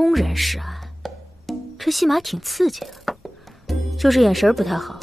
公然示爱，这戏码挺刺激的，就是眼神不太好。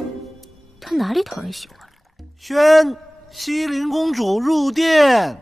他哪里讨人喜欢了？宣西陵公主入殿。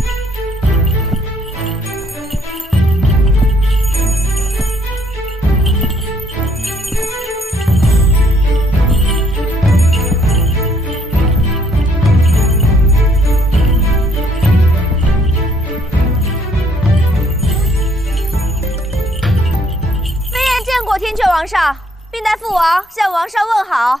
皇上，并代父王向王上问好。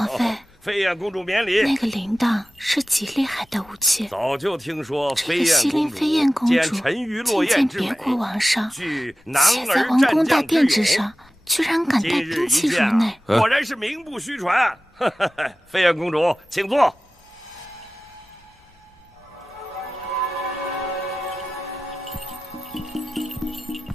王妃，飞燕公主免礼。那个铃铛是极厉害的武器。早就听说这个西陵飞燕公主觐见别国王上，且在王宫大殿之上，居然敢带兵器入内，果然是名不虚传。飞燕公主，请坐。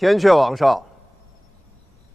天阙王上，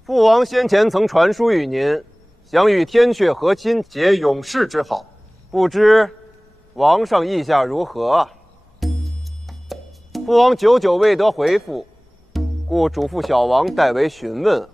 父王先前曾传书与您，想与天阙和亲，结永世之好，不知王上意下如何？父王久久未得回复，故嘱咐小王代为询问。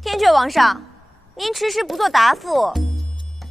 天阙王上，您迟迟不做答复，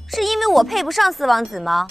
是因为我配不上四王子吗？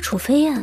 楚飞燕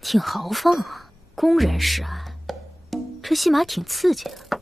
挺豪放啊，公然示爱，这戏码挺刺激的，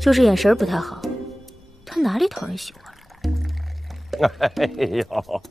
就是眼神不太好。他哪里讨人喜欢了？哎呦，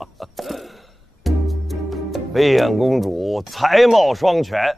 飞燕公主才貌双全，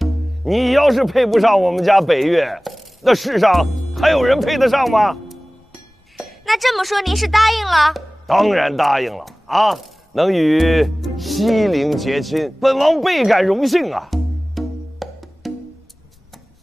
你要是配不上我们家北岳，那世上还有人配得上吗？那这么说，您是答应了？当然答应了啊。能与西陵结亲，本王倍感荣幸啊！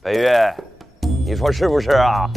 北岳，你说是不是啊？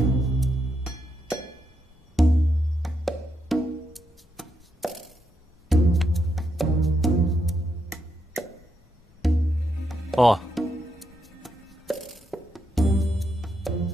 哦，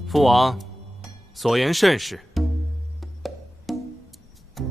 父王所言甚是。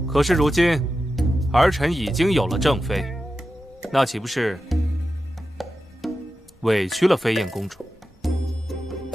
可是如今。儿臣已经有了正妃，那岂不是委屈了飞燕公主？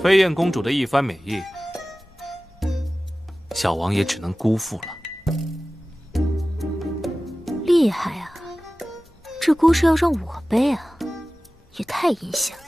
飞燕公主的一番美意，小王也只能辜负了。厉害啊！这锅是要让我背啊，也太阴险了。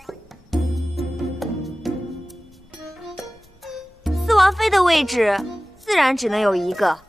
四王妃的位置，自然只能有一个。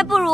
那不如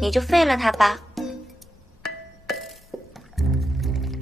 你就废了他吧，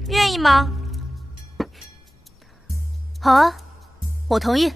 愿意吗？好啊，我同意。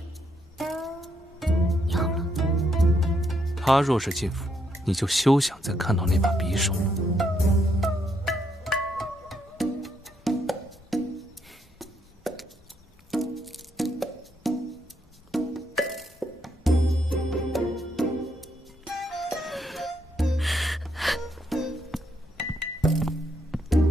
你好了。他若是进府，你就休想再看到那把匕首了。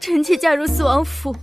臣妾嫁入四王府，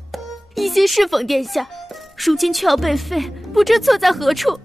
一心侍奉殿下，如今却要被废，不知错在何处，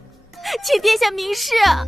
请殿下明示啊！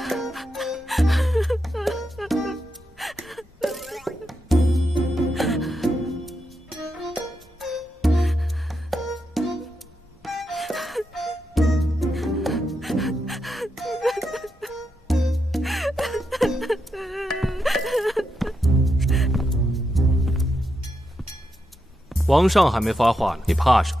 皇上还没发话呢，你怕什么？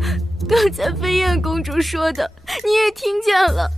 刚才飞燕公主说的，你也听见了。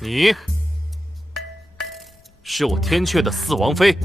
你是我天阙的四王妃，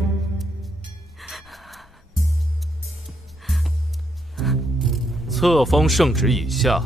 册封圣旨以下，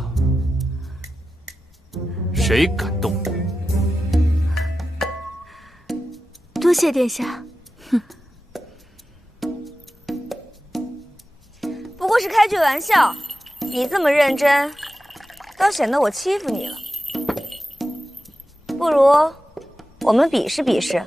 谁敢动你？多谢殿下。不过是开句玩笑，你这么认真，倒显得我欺负你了。不如我们比试比试。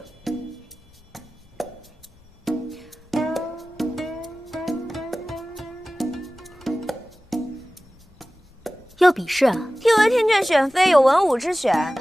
要比试啊？听闻天眷选妃有文武之选，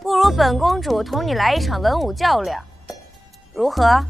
不如本公主同你来一场文武较量，如何？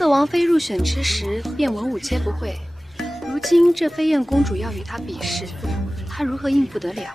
四王妃入选之时便文武皆不会，如今这飞燕公主要与她比试，她如何应付得了？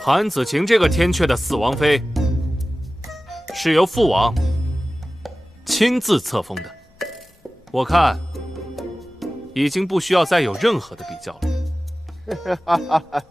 韩子晴这个天阙的四王妃，是由父王亲自册封的，我看已经不需要再有任何的比较了。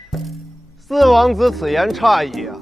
四王子此言差矣啊！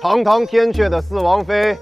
堂堂天阙的四王妃，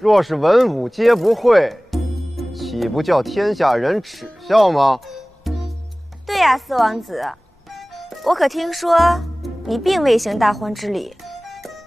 若是文武皆不会，岂不叫天下人耻笑吗？对呀，四王子，我可听说你并未行大婚之礼，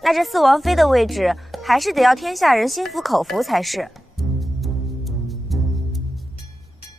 那这四王妃的位置还是得要天下人心服口服才是。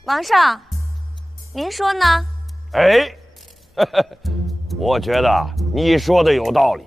王上，您说呢？哎，我觉得你说的有道理。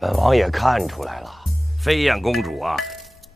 本王也看出来了，飞燕公主啊，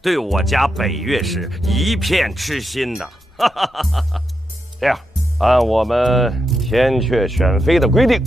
对我家北岳是一片痴心的。这样，按我们天阙选妃的规定，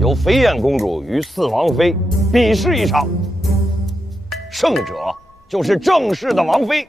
由飞燕公主与四王妃比试一场，胜者就是正式的王妃。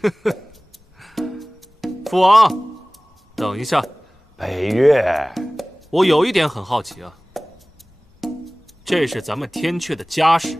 父王，等一下，北岳，我有一点很好奇啊。这是咱们天阙的家事，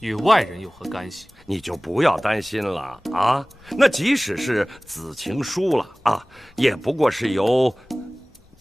与外人有何干系？你就不要担心了啊！那即使是子晴输了啊，也不过是由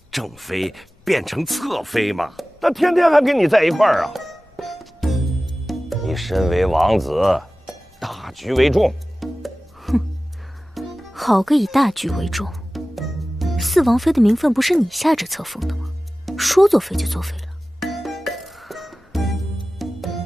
正妃变成侧妃嘛。那天天还跟你在一块儿啊！你身为王子，大局为重。哼，好个以大局为重！四王妃的名分不是你下旨册封的吗？说作废就作废了。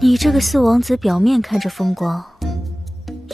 你这个四王子，表面看着风光，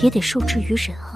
也得受制于人啊。